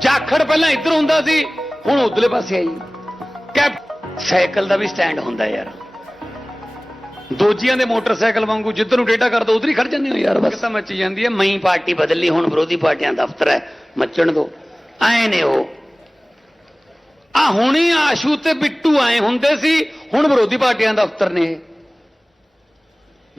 ਜਾਖੜ ਪਹਿਲਾਂ ਇੱਧਰ ਹੁੰਦਾ ਸੀ, ਹੁਣ ਉਧਰਲੇ ਪਾਸੇ ਆਈ ਕੈਪ ਸਾਈਕਲ ਦਾ ਵੀ ਸਟੈਂਡ ਹੁੰਦਾ ਯਾਰ। ਦੋਜੀਆਂ ਦੇ ਮੋਟਰਸਾਈਕਲ ਵਾਂਗੂ ਜਿੱਧਰ ਨੂੰ ਟੇਢਾ ਕਰਦਾ, ਉਧਰ ਹੀ ਖੜ ਜਾਂਦੇ ਹੋ ਯਾਰ ਬਸ। ਤਾਂ ਮੱਚੀ ਜਾਂਦੀ ਹੈ ਮਈ ਪਾਰਟੀ ਬਦਲੀ ਹੁਣ ਵਿਰੋਧੀ ਪਾਰਟੀਆਂ ਦਾ ਦਫ਼ਤਰ ਹੈ, ਮੱਚਣ ਦੋ। ਐ ਨੇ ਉਹ। ਆ ਹੁਣੀ ਆਸ਼ੂ ਤੇ ਬਿੱਟੂ ਆਏ ਹੁੰਦੇ ਸੀ, ਹੁਣ ਵਿਰੋਧੀ ਪਾਰਟੀਆਂ ਦਾ ਦਫ਼ਤਰ ਨੇ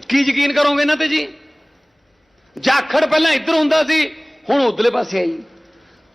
ਕੀ ਯਕੀਨ ਕਰੋਗੇ ਇਹਨਾਂ ਤੇ ਜੀ? ਜਾਖੜ ਪਹਿਲਾਂ ਇੱਧਰ ਹੁੰਦਾ ਸੀ, ਹੁਣ ਉਧਰਲੇ ਪਾਸੇ ਆਈ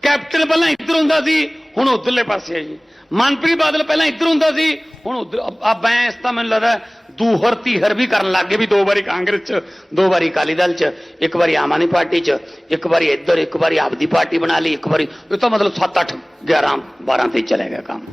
ਕੈਪਟਨ ਪਹਿਲਾਂ ਇੱਧਰ ਹੁੰਦਾ ਸੀ, ਹੁਣ ਉਧਰਲੇ ਪਾਸੇ ਜੀ। ਮਨਪ੍ਰੀਤ ਬਾਦਲ ਪਹਿਲਾਂ ਇੱਧਰ ਹੁੰਦਾ ਸੀ, ਹੁਣ ਉਧਰ ਆ ਬੈਂਸ ਤਾਂ ਮੈਨੂੰ ਲੱਗਦਾ ਦੂਹਰ ਤੀਹਰ ਵੀ ਕਰਨ ਲੱਗ ਗਏ ਵੀ ਦੋ ਵਾਰੀ ਕਾਂਗਰਸ ਚ, ਦੋ ਵਾਰੀ ਅਕਾਲੀ ਦਲ ਚ, ਇੱਕ ਵਾਰੀ ਆਮ ਆਦਮੀ ਪਾਰਟੀ ਚ, ਇੱਕ ਵਾਰੀ ਇੱਧਰ, ਇੱਕ ਵਾਰੀ ਆਪਦੀ ਪਾਰਟੀ ਬਣਾ ਲਈ, ਇੱਕ ਵਾਰੀ ਇਹ ਤਾਂ ਮਤਲਬ 7 8 11 12 ਤੇ ਚਲੇ ਗਿਆ ਕੰਮ।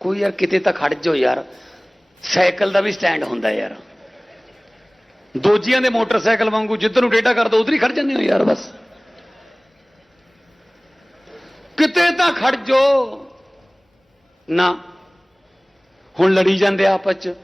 ਕੋਈ ਯਾਰ ਕਿਤੇ ਤਾਂ ਖੜ ਜਾਓ ਯਾਰ। ਸਾਈਕਲ ਦਾ ਵੀ ਸਟੈਂਡ ਹੁੰਦਾ ਯਾਰ। ਦੋਜੀਆਂ ਦੇ ਮੋਟਰਸਾਈਕਲ ਵਾਂਗੂ ਜਿੱਧਰ ਨੂੰ ਟੇਢਾ ਕਰਦਾ, ਉਧਰ ਹੀ ਖੜ ਜਾਂਦੇ ਹੋ ਯਾਰ ਬਸ। ਕਿਤੇ ਤਾਂ ਖੜ ਜੋ। ਨਾ, ਹੁਣ ਲੜੀ ਜਾਂਦੇ ਆਪਸ ਚ।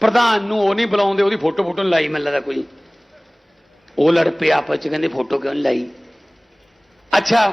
ਪ੍ਰਧਾਨ ਨੂੰ ਉਹ ਨਹੀਂ ਬੁਲਾਉਂਦੇ, ਉਹਦੀ ਫੋਟੋ ਫੋਟੋ ਲਾਈ, ਮੈਨੂੰ ਲੱਗਦਾ ਕੋਈ। ਉਹ ਲੜ ਪਏ ਆਪਸ ਚ, ਕਹਿੰਦੇ ਫੋਟੋ ਕਿਉਂ ਨੀ ਲਾਈ? ਅੱਛਾ,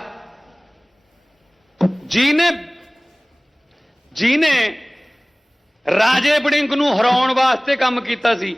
ਜਿਹਨੇ ਜਿਹਨੇ ਰਾਜੇ ਬੜਿੰਗ ਨੂੰ ਹਰਾਉਣ ਵਾਸਤੇ ਕੰਮ ਕੀਤਾ ਸੀ,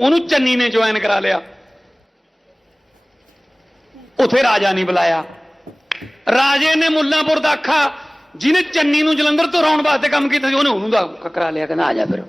ਉਹਨੂੰ ਚੰਨੀ ਨੇ ਜੁਆਇਨ ਕਰਾ ਲਿਆ। ਉਥੇ ਰਾਜਾ ਨਹੀਂ ਬੁਲਾਇਆ। ਰਾਜੇ ਨੇ ਮੁੱਲਾਂਪੁਰ ਦਾ ਅੱਖਾ ਜਿਹਨੇ ਚੰਨੀ ਨੂੰ ਜਲੰਧਰ ਤੋਂ ਹਰਾਉਣ ਵਾਸਤੇ ਕੰਮ ਕੀਤਾ ਸੀ, ਉਹਨੇ ਉਹਨੂੰ ਦਾ ਕਰਾ ਲਿਆ, ਕਹਿੰਦਾ ਆ ਜਾ ਫਿਰ।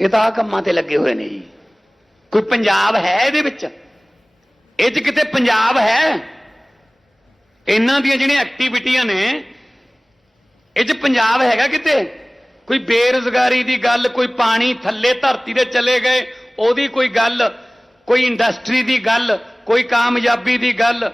ਇਹ ਤਾਂ ਆ ਕੰਮਾਂ ਤੇ ਲੱਗੇ ਹੋਏ ਨੇ ਜੀ। ਕੋਈ ਪੰਜਾਬ ਹੈ ਇਹਦੇ ਵਿੱਚ? ਇਹ ਚ ਕਿਤੇ ਪੰਜਾਬ ਹੈ? ਇਹਨਾਂ ਦੀਆਂ ਜਿਹੜੀਆਂ ਐਕਟੀਵਿਟੀਆਂ ਨੇ, ਇਹ ਚ ਪੰਜਾਬ ਹੈਗਾ ਕਿਤੇ? ਕੋਈ ਬੇਰੁਜ਼ਗਾਰੀ ਦੀ ਗੱਲ, ਕੋਈ ਪਾਣੀ ਥੱਲੇ ਧਰਤੀ ਦੇ ਚਲੇ ਗਏ, ਉਹਦੀ ਕੋਈ ਗੱਲ, ਕੋਈ ਇੰਡਸਟਰੀ ਦੀ ਗੱਲ ਕੋਈ ਕਾਮਯਾਬੀ ਦੀ ਗੱਲ,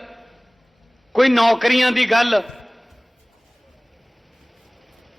ਕੋਈ ਨੌਕਰੀਆਂ ਦੀ ਗੱਲ,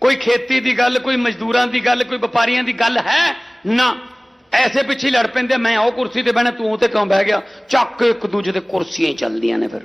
ਕੋਈ ਖੇਤੀ ਦੀ ਗੱਲ, ਕੋਈ ਮਜ਼ਦੂਰਾਂ ਦੀ ਗੱਲ, ਕੋਈ ਵਪਾਰੀਆਂ ਦੀ ਗੱਲ ਹੈ? ਨਾ। ਐਸੇ ਪਿੱਛੇ ਲੜ ਪੈਂਦੇ, ਮੈਂ ਉਹ ਕੁਰਸੀ ਤੇ ਬਹਿਣਾ, ਤੂੰ ਤੇ ਕਿਉਂ ਬਹਿ ਗਿਆ? ਚੱਕ ਇੱਕ ਦੂਜੇ ਤੇ ਕੁਰਸੀਆਂ ਹੀ ਚੱਲਦੀਆਂ ਨੇ ਫਿਰ।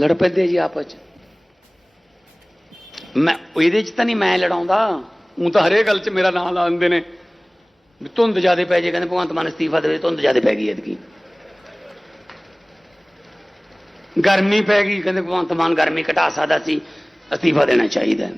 ਲੜ ਪੈਂਦੇ ਜੀ ਆਪਸ ਚ। ਮੈਂ, ਇਹਦੇ ਚ ਤਾਂ ਨਹੀਂ ਮੈਂ ਲੜਾਉਂਦਾ। ਉਹ ਤਾਂ ਹਰੇਕ ਗੱਲ ਚ ਮੇਰਾ ਨਾਂ ਲਾ ਦਿੰਦੇ ਨੇ। ਵੀ ਧੁੰਦ ਜਿਆਦੇ ਪੈ ਜੇ, ਕਹਿੰਦੇ ਭਗਵੰਤ ਮਾਨ ਅਸਤੀਫਾ ਦੇਵੇ, ਧੁੰਦ ਜਿਆਦੇ ਪੈ ਗਈ ਐਤਕੀ। ਗਰਮੀ ਪੈ ਗਈ, ਕਹਿੰਦੇ ਭਗਵੰਤ ਮਾਨ ਗਰਮੀ ਘਟਾ ਸਕਦਾ ਸੀ, ਅਸਤੀਫਾ ਦੇਣਾ ਚਾਹੀਦਾ ਹੈ।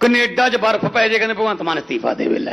ਕੈਨੇਡਾ 'ਚ ਬਰਫ਼ ਪੈ ਜੇ, ਕਹਿੰਦੇ ਭਗਵੰਤ ਮਾਨ ਅਸਤੀਫਾ ਦੇ ਵੇਲਾ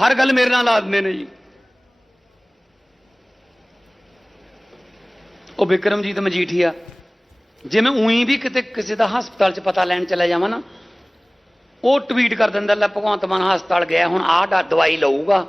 ਹਰ ਗੱਲ ਮੇਰੇ ਨਾਲ ਆਦਮੇ ਨੇ ਜੀ। ਉਹ ਵਿਕਰਮਜੀਤ ਮਜੀਠੀਆ, ਜੇ ਮੈਂ ਉਹੀ ਵੀ ਕਿਤੇ ਕਿਸੇ ਦਾ ਹਸਪਤਾਲ 'ਚ ਪਤਾ ਲੈਣ ਚਲਾ ਜਾਵਾਂ ਨਾ, ਉਹ ਟਵੀਟ ਕਰ ਦਿੰਦਾ, ਲੈ ਭਗਵੰਤ ਮਾਨ ਹਸਪਤਾਲ ਗਿਆ, ਹੁਣ ਆਹ ਦਵਾਈ ਲਊਗਾ,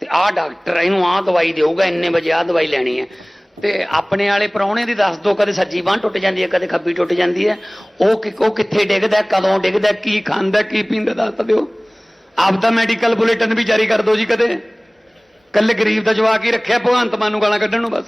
ਤੇ ਆਹ ਡਾਕਟਰ ਇਹਨੂੰ ਆਹ ਦਵਾਈ ਦੇਊਗਾ, ਇੰਨੇ ਵਜੇ ਆਹ ਦਵਾਈ ਲੈਣੀ ਹੈ। ਤੇ ਆਪਣੇ ਵਾਲੇ ਪ੍ਰਾਹੁਣੇ ਦੀ ਦੱਸ ਦੋ, ਕਦੇ ਸੱਜੀ ਬਾਂਹ ਟੁੱਟ ਜਾਂਦੀ ਹੈ, ਕਦੇ ਖੱਬੀ ਟੁੱਟ ਜਾਂਦੀ ਹੈ। ਉਹ ਕਿ- ਉਹ ਕਿੱਥੇ ਡਿੱਗਦਾ, ਕਦੋਂ ਡਿੱਗਦਾ, ਕੀ ਖਾਂਦਾ, ਕੀ ਪੀਂਦਾ, ਦੱਸ ਦਿਓ। ਆਪ ਦਾ ਮੈਡੀਕਲ ਬੁਲੇਟਿਨ ਵੀ ਜਾਰੀ ਕਰ ਦਿਓ ਜੀ ਕਦੇ। ਕੱਲੇ ਗਰੀਬ ਦਾ ਜਵਾਕ ਹੀ ਰੱਖਿਆ, ਭਗਵੰਤ ਮਾਨ ਨੂੰ ਗਾਲਾਂ ਕੱਢਣ ਨੂੰ ਬਸ।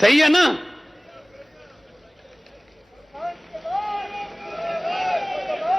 ਸਹੀ ਹੈ ਨਾ?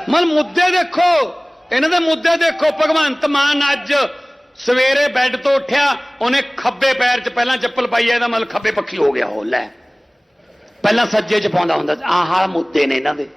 ਮਨ ਮੁੱਦੇ ਦੇਖੋ, ਇਹਨਾਂ ਦੇ ਮੁੱਦੇ ਦੇਖੋ, ਭਗਵੰਤ ਮਾਨ ਅੱਜ ਸਵੇਰੇ ਬੈੱਡ ਤੋਂ ਉੱਠਿਆ, ਉਹਨੇ ਖੱਬੇ ਪੈਰ 'ਚ ਪਹਿਲਾਂ ਚੱਪਲ ਪਾਈ ਹੈ ਇਹਦਾ ਮਤਲਬ ਖੱਬੇ ਪੱਖੀ ਹੋ ਗਿਆ ਹੋ ਲੈ। ਪਹਿਲਾਂ ਸੱਜੇ 'ਚ ਪਾਉਂਦਾ ਹੁੰਦਾ ਆਹ ਮੁੱਦੇ ਨੇ ਇਹਨਾਂ ਦੇ।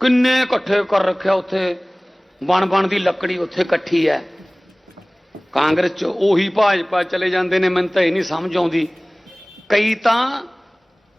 ਕਿੰਨੇ ਇਕੱਠੇ ਕਰ ਰੱਖਿਆ ਉੱਥੇ ਬਣ ਬਣ ਦੀ ਲੱਕੜੀ ਉੱਥੇ ਇਕੱਠੀ ਹੈ। ਕਾਂਗਰਸ 'ਚ ਉਹੀ ਭਾਜਪਾ ਚਲੇ ਜਾਂਦੇ ਨੇ, ਮੈਨੂੰ ਤਾਂ ਇਹ ਨਹੀਂ ਸਮਝ ਆਉਂਦੀ। ਕਈ ਤਾਂ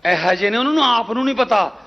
ਇਹੋ ਜਿਹੇ ਨੇ, ਉਹਨਾਂ ਨੂੰ ਆਪ ਨੂੰ ਨਹੀਂ ਪਤਾ।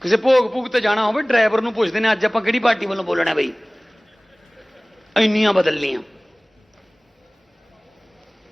ਕਿਸੇ ਭੋਗ ਭੂਗ ਤੇ ਜਾਣਾ ਹੋਵੇ, ਡਰਾਈਵਰ ਨੂੰ ਪੁੱਛਦੇ ਨੇ, ਅੱਜ ਆਪਾਂ ਕਿਹੜੀ ਪਾਰਟੀ ਵੱਲੋਂ ਬੋਲਣਾ ਬਈ? ਇੰਨੀਆਂ ਬਦਲਨੀਆਂ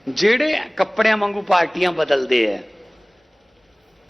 ਜਿਹੜੇ ਕੱਪੜਿਆਂ ਵਾਂਗੂ ਪਾਰਟੀਆਂ ਬਦਲਦੇ ਆ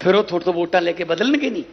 ਫਿਰ ਉਹ ਥੋੜੇ ਤੋਂ ਵੋਟਾਂ ਲੈ ਕੇ ਬਦਲਣਗੇ ਨਹੀਂ।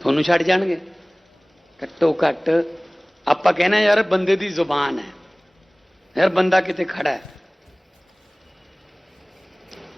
ਤੁਹਾਨੂੰ ਛੱਡ ਜਾਣਗੇ। ਘੱਟੋ ਘੱਟ ਆਪਾਂ ਕਹਿੰਦੇ ਯਾਰ ਬੰਦੇ ਦੀ ਜ਼ੁਬਾਨ ਹੈ ਯਾਰ ਬੰਦਾ ਕਿਤੇ ਖੜਾ ਹੈ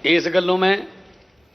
ਇਸ ਗੱਲੋਂ ਮੈਂ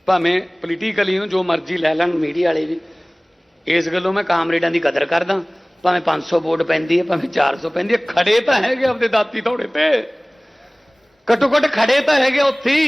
ਭਾਵੇਂ ਪੋਲੀਟੀਕਲੀ ਨੂੰ ਜੋ ਮਰਜ਼ੀ ਲੈ ਲੈਣ ਮੀਡੀਆ ਵਾਲੇ ਵੀ। ਇਸ ਗੱਲੋਂ ਮੈਂ ਕਾਮਰੇਡਾਂ ਦੀ ਕਦਰ ਕਰਦਾ। ਭਾਵੇਂ 500 ਵੋਟ ਪੈਂਦੀ ਹੈ ਭਾਵੇਂ 400 ਪੈਂਦੀ ਹੈ ਖੜੇ ਤਾਂ ਹੈਗੇ ਆਪਦੇ ਦਾਤੀ ਥੋੜੇ ਤੇ। ਘੱਟੋ ਘੱਟ ਖੜੇ ਤਾਂ ਹੈਗੇ ਉੱਥੇ ਹੀ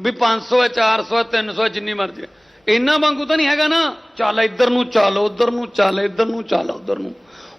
ਵੀ 500 ਹੈ 400 ਹੈ 300 ਹੈ, ਜਿੰਨੀ ਮਰਜ਼ੀ ਇੰਨਾ ਵਾਂਗੂ ਤਾਂ ਨਹੀਂ ਹੈਗਾ ਨਾ ਚੱਲ ਇੱਧਰ ਨੂੰ ਚੱਲ ਉੱਧਰ ਨੂੰ ਚੱਲ ਇੱਧਰ ਨੂੰ ਚੱਲ ਉੱਧਰ ਨੂੰ।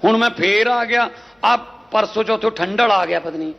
ਹੁਣ ਮੈਂ ਫੇਰ ਆ ਗਿਆ ਆ ਪਰਸੋਂ ਚੌਥੋਂ ਠੰਡਲ ਆ ਗਿਆ ਪਤਨੀ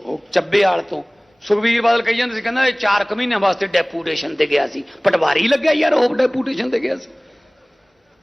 ਉਹ ਚੱਬੇ ਵਾਲ ਤੋਂ। ਸੁਖਬੀਰ ਬਾਦਲ ਕਹੀ ਜਾਂਦੇ ਸੀ ਕਹਿੰਦਾ ਇਹ 4 ਮਹੀਨਿਆਂ ਵਾਸਤੇ ਡੈਪੂਟੇਸ਼ਨ ਤੇ ਗਿਆ ਸੀ। ਪਟਵਾਰੀ ਲੱਗਿਆ ਯਾਰ ਉਹ ਡੈਪੂਟੇਸ਼ਨ ਤੇ ਗਿਆ ਸੀ।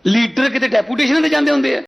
ਲੀਡਰ ਕਿਤੇ ਡੈਪੂਟੇਸ਼ਨ ਤੇ ਜਾਂਦੇ ਹੁੰਦੇ ਆ?